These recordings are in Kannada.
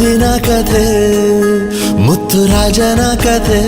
ಮುತ್ತಿನ ಕಥೆ ಮುತ್ತು ಕಥೆ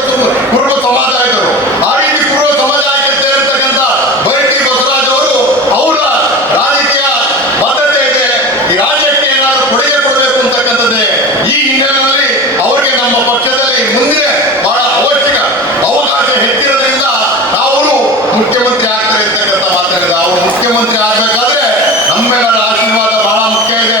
ಮುಖ್ಯಮಂತ್ರಿ ಆಗ್ಬೇಕಾದ್ರೆ ನಮ್ಮೆಲ್ಲರ ಆಶೀರ್ವಾದ ಬಹಳ ಮುಖ್ಯ ಇದೆ.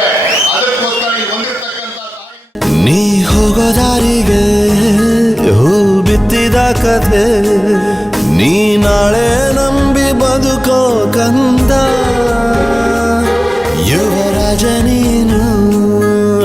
ಅದಕ್ಕೋಸ್ಕರ ಈ ಬಂದಿರತಕ್ಕಂಥ ತಾಯಿ ನೀ ಹೋಗೋ ದಾರಿಗೆ ಹೂ ಬಿತ್ತಿದ ಕಥೆ, ನೀ ನಾಳೆ ನಂಬಿ ಬದುಕೋ ಕಂದ. ಯುವರಾಜ ನೀನು,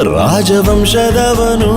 ರಾಜವಂಶದವನು,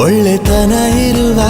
ಒಳ್ಳೆತನ ಇರುವ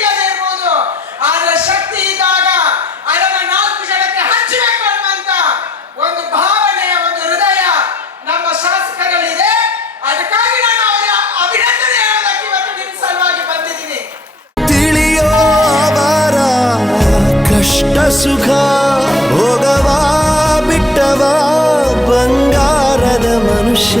ಮನುಷ್ಯ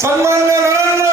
ಸನ್ಮಾನ್ಯ ನರೇಂದ್ರ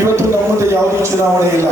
ಇವತ್ತು ನಮ್ಮ ಮುಂದೆ ಯಾವುದೇ ಚುನಾವಣೆ ಇಲ್ಲ.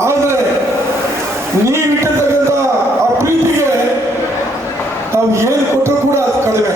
ಆದರೆ ನೀವಿಟ್ಟಿರ್ತಕ್ಕಂಥ ಆ ಪ್ರೀತಿಗೆ ನಾವು ಏನು ಕೊಟ್ಟರು ಕೂಡ ಅದು ಕಡಿಮೆ.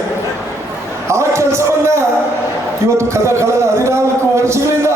ಆ ಕೆಲಸವನ್ನ ಇವತ್ತು ಕದ ಕಳೆದ ಹದಿನಾಲ್ಕು ವರ್ಷಗಳಿಂದ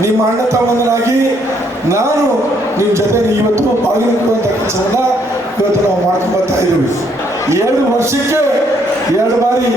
ನಿಮ್ಮ ಅಣ್ಣ ತಮ್ಮನಾಗಿ ನಾನು ನಿಮ್ಮ ಜೊತೆ ಇವತ್ತು ಬಾಗಿಲು ಕೊಡುವಂಥ ಕೆಲಸವನ್ನ ಇವತ್ತು ನಾವು ಮಾಡ್ಕೊಂಡು ಬರ್ತಾ ಇದ್ದೀವಿ. ಎರಡು ವರ್ಷಕ್ಕೆ ಎರಡು ಬಾರಿ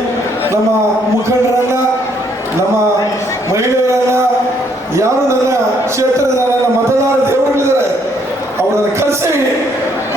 ನಮ್ಮ ಮುಖಂಡರನ್ನ, ನಮ್ಮ ಮಹಿಳೆಯರನ್ನ, ಯಾರು ನನ್ನ ಕ್ಷೇತ್ರದ ಮತದಾರ ದೇವರುಗಳಿದ್ದಾರೆ ಅವರನ್ನು ಕರೆಸಿ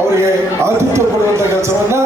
ಅವರಿಗೆ ಆತಿಥ್ಯ ಕೊಡುವಂಥ ಕೆಲಸವನ್ನ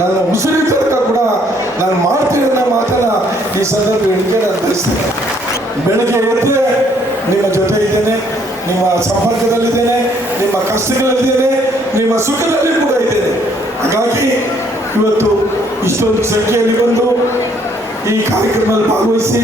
ನನ್ನ ಉಸಿರಿ ತನಕ ಕೂಡ ನಾನು ಮಾಡ್ತೀನಿ ಅನ್ನೋ ಮಾತನ್ನ ಈ ಸಂದರ್ಭ ಹೇಳಿಕೆ ನಾನು ತಿಳಿಸ್ತೇನೆ. ಬೆಳಗ್ಗೆ ಎದ್ದೆ ನಿಮ್ಮ ಜೊತೆ ಇದ್ದೇನೆ ನಿಮ್ಮ ಸಂಪರ್ಕದಲ್ಲಿದ್ದೇನೆ, ನಿಮ್ಮ ಕಷ್ಟಗಳಲ್ಲಿದ್ದೇನೆ, ನಿಮ್ಮ ಸುಖದಲ್ಲಿ ಕೂಡ ಇದ್ದೇನೆ. ಇಷ್ಟೊಂದು ಸಂಖ್ಯೆಯಲ್ಲಿ ಬಂದು ಈ ಕಾರ್ಯಕ್ರಮದಲ್ಲಿ ಭಾಗವಹಿಸಿ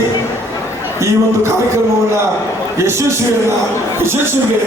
ಈ ಒಂದು ಕಾರ್ಯಕ್ರಮವನ್ನ ಯಶಸ್ವಿಯನ್ನ, ಯಶಸ್ವಿಗೆ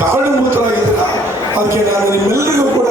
ಕಾರಣಭೂತರಾಗಿದ್ದಾರೆ ಅದಕ್ಕೆ ನಾನು ನಿಮ್ಮೆಲ್ಲರಿಗೂ ಕೂಡ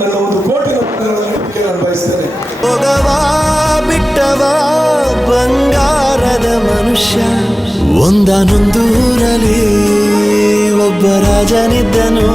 ನನ್ನ ಒಂದು ಕೋಟಿ ನಮನಗಳನ್ನು ನಾನು ಬಯಸ್ತೇನೆ. ಬಿಟ್ಟವಾ, ಬಂಗಾರದ ಮನುಷ್ಯ. ಒಂದಾನೊಂದೂರಲ್ಲಿ ಒಬ್ಬ ರಾಜನಿದ್ದನು.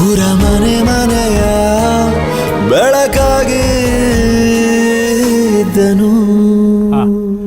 ಊರ ಮನೆ ಮನೆಯ ah.